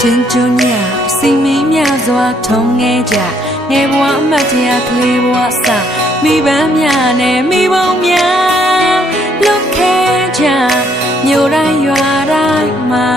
ချင်းကျွညာစီမင်းများစွာထုံငဲကြငယ်ဘဝအမတ်တရားကလေးဘဝစမိဘများနဲ့မိဘုံများလွတ်ခဲကြမြို့တိုင်းရွာတိုင်းမှာ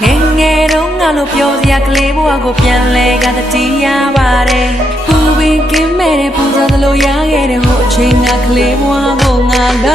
ငယ်ငယ်တုန်းကလို့ပြောစရာကလေးဘဝကိုပြန်လဲကတတိယပါတယ်ပူပင်ကင်းမဲ့တဲ့ပူဇော်သလိုရခဲ့တဲ့ဟိုအချိန်ကကလေးဘဝကိုငါလ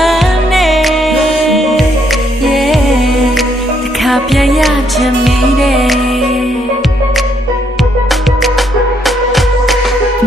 ချင်မိတယ်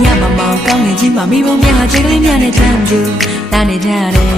ညမမောင်ကောင်းနေချင်းမမိဘုံများဟာချိန်ကလေးများနဲ့ချမ်းကျူတာနေကြတယ်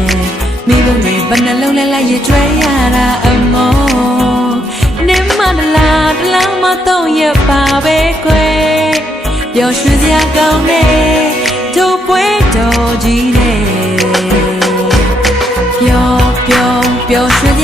မိဘုံတွေဘယ်နှလုံးလဲလိုက်ရကျွဲရတာအမောနေမတလားတလားမတော့ရပါပဲကွယ်ပျော်ရွှင်စရာကောင်းတဲ့တို့ပွဲတော်ကြီးတဲ့ပျော်ပျော်ပျော်ရွှင်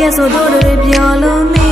ရဲ့ဆိုတို့တွေပြောလို့မီ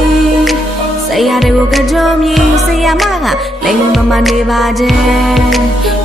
ဆရာတွေကိုကြောမြည်ဆရာမကလိမ်မမနေပါခြင်း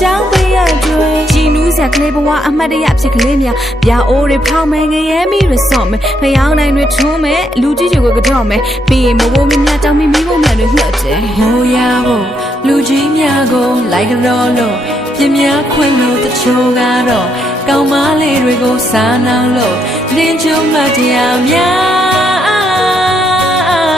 ကြောက်ပရဲ့ကျွေးကြည်နူးစရာကလေးဘဝအမှတ်တရဖြစ်ကလေးများပြအိုးတွေဖောက်မယ်ငရဲမီတွေစော့မယ်ဖျောင်းနိုင်တွေထုံးမယ်လူကြီးတွေကိုကြောမယ်ပြီးရင်မဘိုးမများတောင်းမီမိဖို့မှန်တွေနှက်တယ်ဟိုရဖို့လူကြီးများကိုလိုက်ကြောလို့ပြင်းများခွင့်လို့တချို့ကတော့ကောင်းမလေးတွေကိုစားနှောင်းလို့လင်းချုံမတရားများ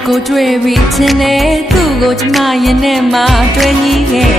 က်ကိုတွေ့ပြီးချင်းတယ်သူ့ကိုကျမရင်ထဲမှာတွေ့ညီခဲ့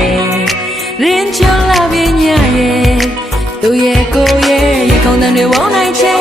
ရင်ချုံလာပြင်းညရဲ့သူရဲ့ကိုယ်ရဲ့ရေခုံတန်တွေဝေါနိုင်ချေ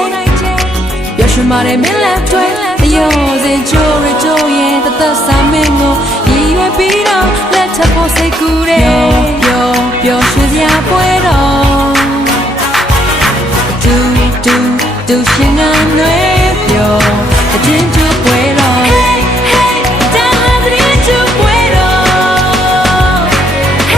ပျော်ရွှင်ပါတယ်မင်းလက်တွေအယောစင်ချိုးရချိုးရင်တသက်စာမင်းကိုရည်ရွယ်ပြီးတော့လက်ထပ်ဖို့စိတ်ကူးတယ်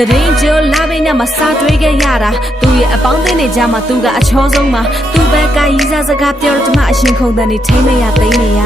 တရင်ကျိုးလာပင်ညမှာစားတွေးခဲ့ရတာသူ့ရဲ့အပေါင်းအသင်းတွေကြားမှာသူကအချောဆုံးမှာသူ့ဘက်ကရီးစားစကားပြောတော့ကျမအရှင်ခုန်တဲ့နေထိမ့်မရသိမ့်နေရ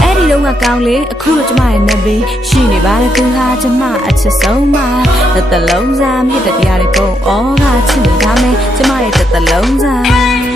အဲ့ဒီတော့ကကောင်းလေအခုတော့ကျမရဲ့နဘေးရှိနေပါလေသူဟာကျမအချစ်ဆုံးမှာတစ်သလုံးစားမြစ်တဲ့တရားတွေကုန်ဩကချစ်နေတာမယ်ကျမရဲ့တစ်သလုံးစား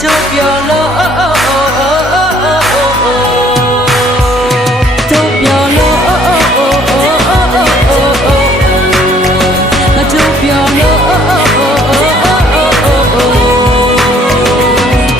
ထုတ်ပြောလို့ထုတ်ပြောလို့ထုတ်ပြောလို့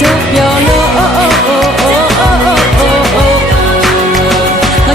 ထုတ်ပြောလို့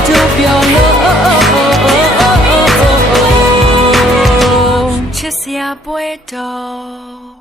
ထုတ်ပြောလို့ချစ်စရာပွဲတော်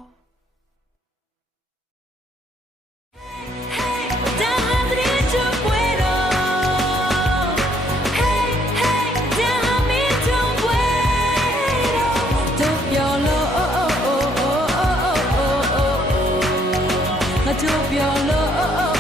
your love.